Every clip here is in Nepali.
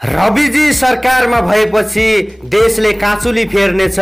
रविजी सरकारमा भएपछि देशले काँचुली फेर्नेछ।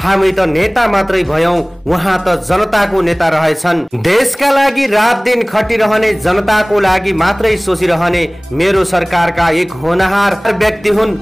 हामी त नेता मात्रै भयौँ उहाँ त जनताको नेता रहेछन्। देशका लागि रात दिन खटिरहने जनताको लागि मात्रै सोचिरहने मेरो सरकारका एक होनहार व्यक्ति हुन्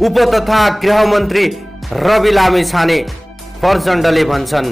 उप तथा गृहमन्त्री रवि लामी छाने प्रचण्डले भन्छन्।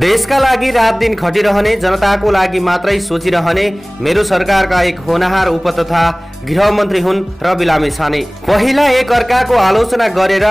देशका लागि रात दिन खटिरहने जनताको लागि मात्रै सोचिरहने मेरो सरकारका एक होनहार उप तथा गृहमन्त्री हुन् रवि लामी छाने। पहिला एक अर्काको आलोचना गरेर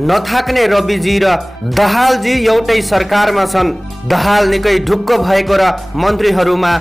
नथाक्ने रविजी र दहालजी एउटै सरकारमा छन्। दहाल निकै ढुक्क भएको र मन्त्रीहरूमा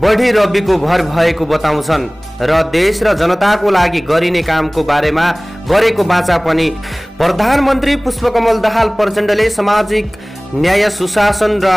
बढी रविको भर भएको बताउँछन्। र देश र जनताको लागि गरिने कामको बारेमा गरेको बाचा पनि प्रधानमन्त्री पुष्पकमल दाहाल प्रचण्डले सामाजिक न्याय सुशासन र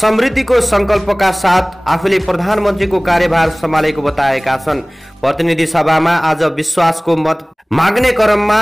समृद्धिको सङ्कल्पका साथ आफूले प्रधानमन्त्रीको कार्यभार सम्हालेको बताएका छन्। प्रतिनिधि सभामा आज विश्वासको मत माग्ने क्रममा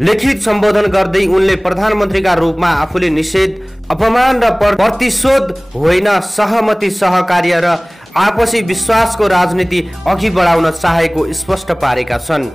लिखित सम्बोधन गर्दै उनले प्रधानमन्त्रीका रूपमा आफूले निषेध अपमान र प्रतिशोध होइन सहमति सहकार्य र आपसी विश्वासको राजनीति अघि बढाउन चाहेको स्पष्ट पारेका छन्।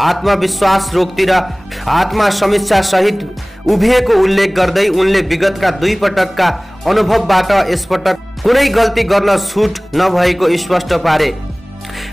आत्मविश्वास रोगतिर आत्मा समीक्षा सहित उभिएको उल्लेख गर्दै उनले विगतका दुई पटकका अनुभवबाट यसपटक कुनै गल्ती गर्न छुट नभएको स्पष्ट पारे।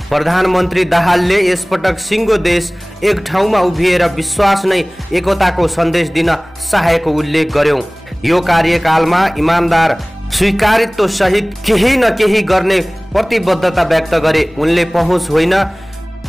प्रधानमन्त्री दाहालले यसपटक सिङ्गो देश एक ठाउँमा उभिएर विश्वास नै एकताको सन्देश दिन चाहेको उल्लेख गर्यौँ। यो कार्यकालमा इमान्दार स्वीकारित्व सहित केही न केही गर्ने प्रतिबद्धता व्यक्त गरे। उनले पहुँच होइन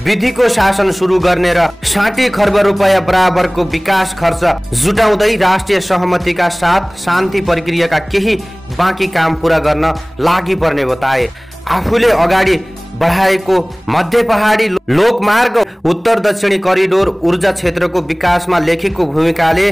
विधिको शासन सुरु गर्ने र साठी खर्ब रुपियाँ बराबरको विकास खर्च जुटाउँदै राष्ट्रिय सहमतिका साथ शान्ति प्रक्रियाका केही बाँकी काम पुरा गर्न लागि पर्ने बताए। आफूले अगाडि बढाएको मध्य पहाडी लोकमार्ग उत्तर दक्षिणी करिडोर ऊर्जा क्षेत्रको विकासमा लेखेको भूमिकाले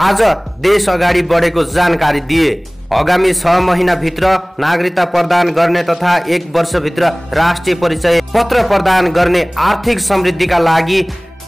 आज देश अगाडि बढेको जानकारी दिए। आगामी छ महिनाभित्र नागरिकता प्रदान गर्ने तथा एक वर्षभित्र राष्ट्रिय परिचय पत्र प्रदान गर्ने आर्थिक समृद्धिका लागि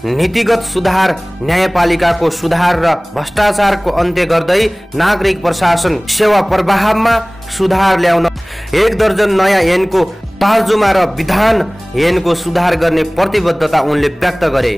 नीतिगत सुधार न्यायपालिकाको सुधार र भ्रष्टाचारको अन्त्य गर्दै नागरिक प्रशासन सेवा प्रवाहमा सुधार ल्याउन एक दर्जन नयाँ ऐनको पाल्जुमा र विधान ऐनको सुधार गर्ने प्रतिबद्धता उनले व्यक्त गरे।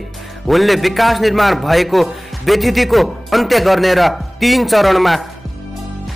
उनले विकास निर्माण भएको व्यतिथिको अन्त्य गर्ने र तीन चरणमा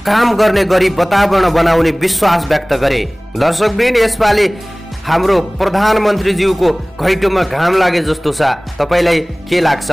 काम गर्ने गरी वातावरण बनाउने विश्वास व्यक्त गरे। दर्शकवृन्द यसपालि हाम्रो प्रधानमन्त्रीज्यूको घैटोमा घाम लागे जस्तो छ। तपाईँलाई के लाग्छ?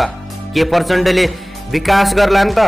के प्रचण्डले विकास गर्लान् त?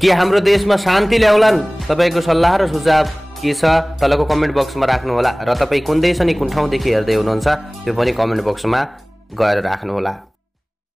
के हाम्रो देशमा शान्ति ल्याउलान्? तपाईँको सल्लाह र सुझाव के छ? तलको कमेन्ट बक्समा राख्नुहोला र तपाईँ कुन देश अनि कुन ठाउँदेखि हेर्दै हुनुहुन्छ त्यो पनि कमेन्ट बक्समा गएर राख्नुहोला।